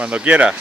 Cuando quieras.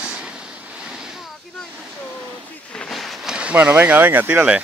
No, aquí no hay mucho sitio. Bueno, venga, venga, tírale.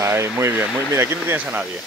Ahí, muy bien, muy Mira, aquí no tienes a nadie.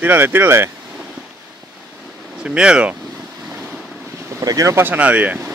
Tírale, tírale. Sin miedo. Por aquí no pasa nadie.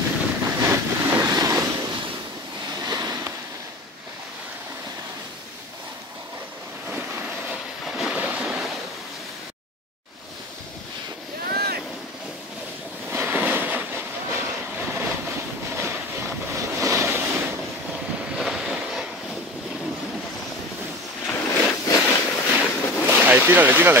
Tírale, tírale.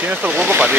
Tienes todo el hueco para ti.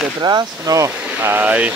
¿Detrás? No. Ahí.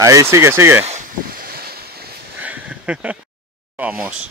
Ahí, sigue, sigue. Vamos.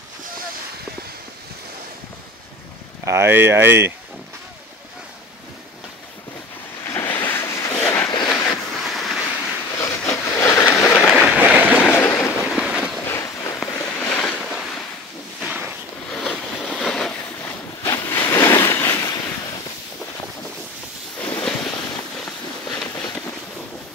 Ahí, ahí.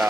Muy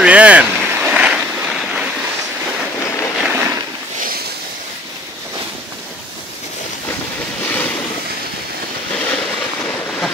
bien.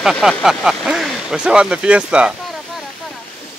Pues se van de fiesta.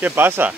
¿Qué pasa?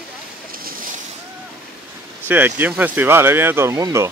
Sí, aquí un festival, ¿eh? viene todo el mundo.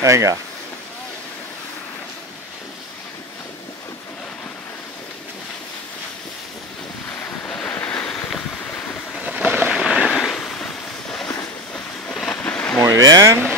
Venga. Muy bien.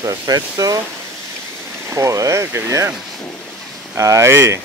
Perfecto. Joder, qué bien. Ahí.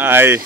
Ahí.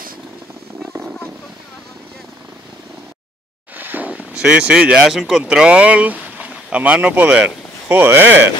Sí, sí, ya es un control a más no poder. Joder.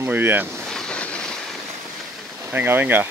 Muy bien. Venga, venga.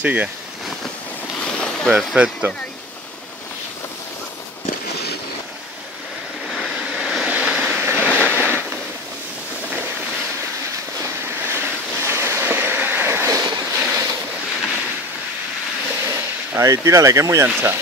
Sigue. Perfecto. Ahí, tírale, que es muy ancha.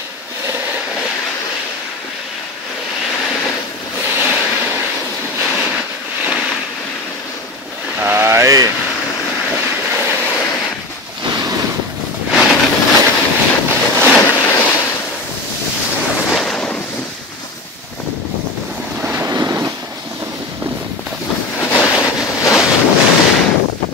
Ahí.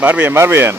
Vas bien, vas bien.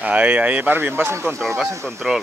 Ahí, ahí, bien, vas en control, vas en control.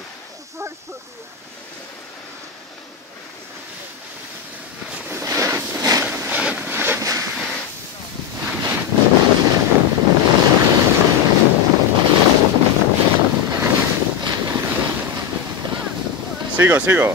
Sigo, sigo.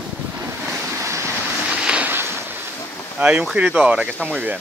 Hay un girito ahora, que está muy bien.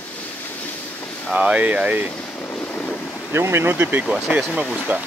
Ahí, ahí. Llevo un minuto y pico, así, así me gusta.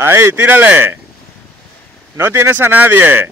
Ahí, tírale. No tienes a nadie.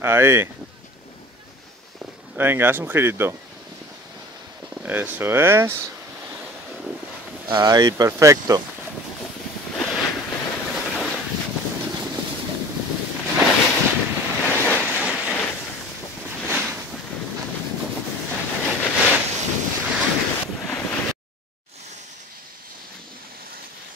Ahí. Venga, haz un girito. Eso es. Ahí, perfecto.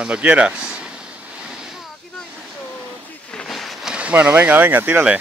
Cuando quieras. No, aquí no hay mucho sitio. Bueno, venga, venga, tírale.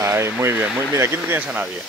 Ahí, muy bien, muy Mira, aquí no tienes a nadie.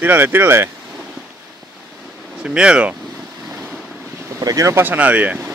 Tírale, tírale. Sin miedo. Por aquí no pasa nadie.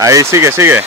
Ahí, sigue, sigue.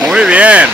Muy bien.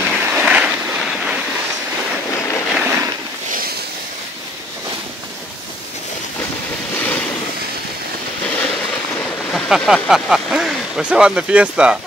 Pues se van de fiesta.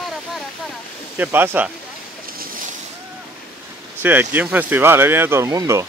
¿Qué pasa? Sí, aquí un festival, ¿eh? viene todo el mundo.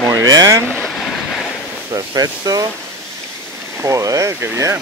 Muy bien. Perfecto. Joder, qué bien.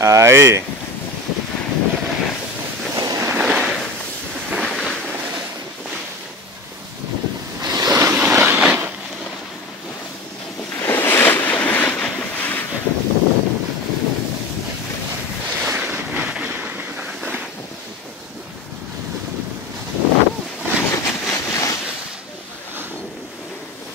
Ahí.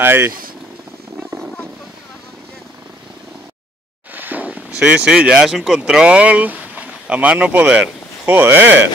Ahí. Sí, sí, ya es un control a más no poder. Joder.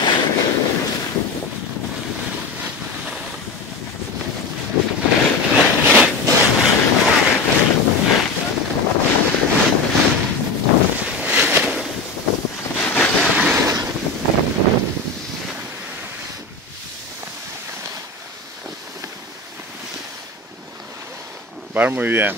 Muy bien.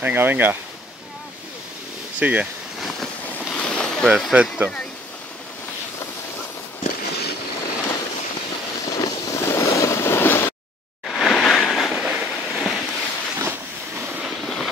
Venga, venga. Sigue. Perfecto.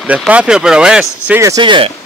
Despacio, pero ves. Sigue, sigue.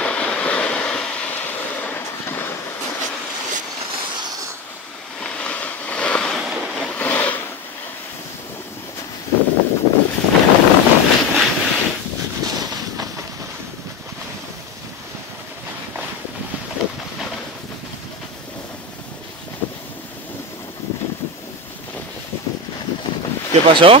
¿Qué pasó?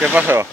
¿Qué pasó?